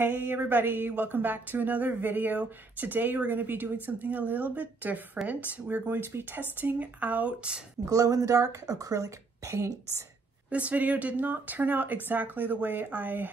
Hey everybody, welcome back to another video. Today we're going to be doing something a little bit different. We're going to be testing out glow-in-the-dark acrylic paint. This video did not turn out exactly the way I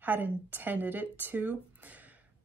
had intended it to.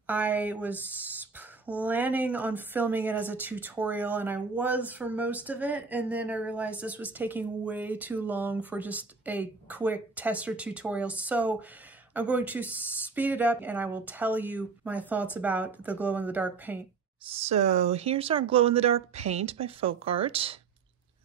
I was planning on filming it as a tutorial and I was for most of it and then I realized this was taking way too long for just a quick tester tutorial so I'm going to speed it up and I will tell you my thoughts about the glow-in-the-dark paint. So here's our glow-in-the-dark paint by FolkArt.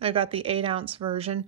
I got the 8 ounce version.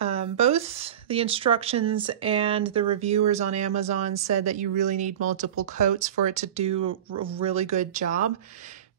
Um, both the instructions and the reviewers on Amazon said that you really need multiple coats for it to do a really good job.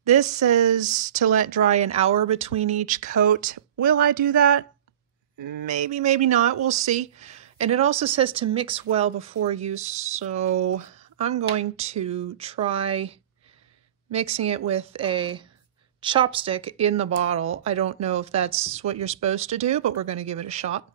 This says to let dry an hour between each coat. Will I do that? Maybe, maybe not. We'll see. And it also says to mix well before use, so I'm going to try mixing it with a chopstick in the bottle. I don't know if that's what you're supposed to do, but we're going to give it a shot.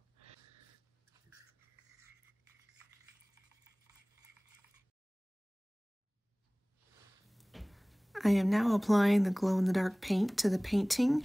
I am now applying the glow-in-the-dark paint to the painting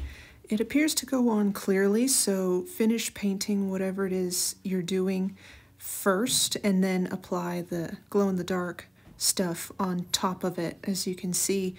it appears to go on clearly, so finish painting whatever it is you're doing first and then apply the glow-in-the-dark stuff on top of it. As you can see,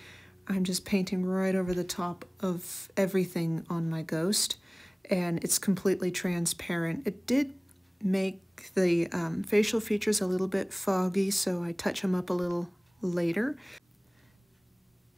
I'm just painting right over the top of everything on my ghost and it's completely transparent. It did make the um, facial features a little bit foggy, so I touch them up a little later.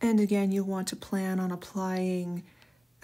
And again, you'll want to plan on applying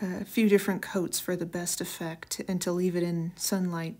a few different coats for the best effect and to leave it in sunlight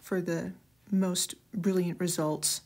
for the most brilliant results.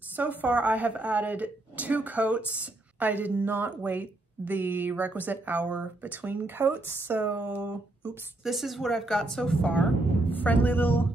So far I have added two coats. I did not wait the requisite hour between coats, so oops, this is what I've got so far. Friendly little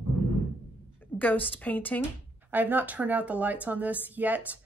ghost painting. I have not turned out the lights on this yet.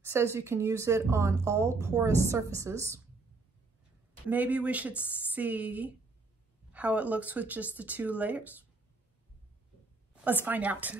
It says you can use it on all porous surfaces. Maybe we should see how it looks with just the two layers. Let's find out.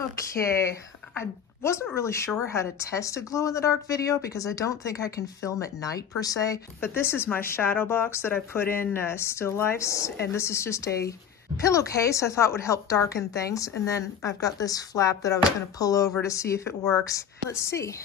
Okay, I wasn't really sure how to test a glow-in-the-dark video because I don't think I can film at night per se, but this is my shadow box that I put in uh, still lifes, and this is just a pillowcase I thought would help darken things, and then I've got this flap that I was gonna pull over to see if it works. Let's see.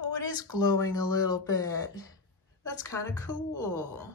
Oh, it is glowing a little bit. That's kind of cool.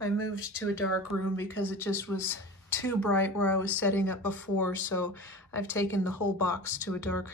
I moved to a dark room because it just was too bright where I was setting up before, so I've taken the whole box to a dark,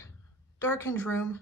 darkened room,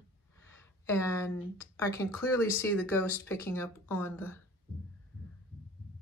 and I can clearly see the ghost picking up on the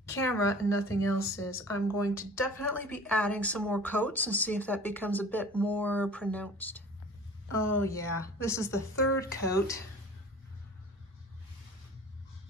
camera and nothing else is. I'm going to definitely be adding some more coats and see if that becomes a bit more pronounced. Oh yeah, this is the third coat.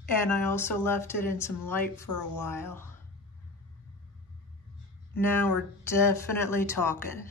And I also left it in some light for a while. Now we're definitely talking.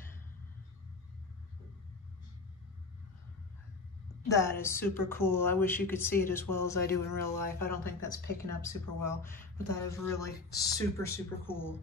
That is super cool. I wish you could see it as well as I do in real life. I don't think that's picking up super well, but that is really super, super cool.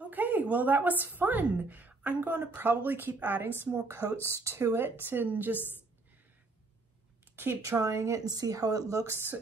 Okay, well that was fun. I'm going to probably keep adding some more coats to it and just keep trying it and see how it looks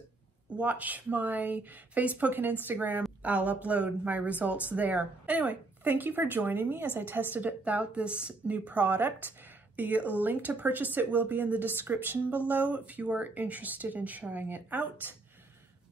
watch my Facebook and Instagram. I'll upload my results there. Anyway, thank you for joining me as I tested out this new product. The link to purchase it will be in the description below if you are interested in trying it out.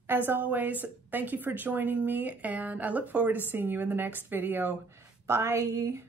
As always, thank you for joining me and I look forward to seeing you in the next video. Bye!